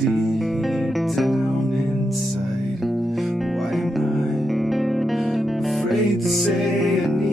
Deep down inside, why am I afraid to say I need?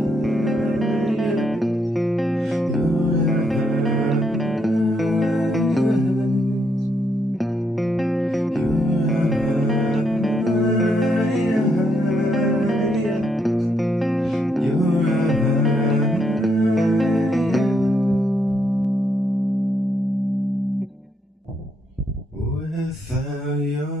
without you.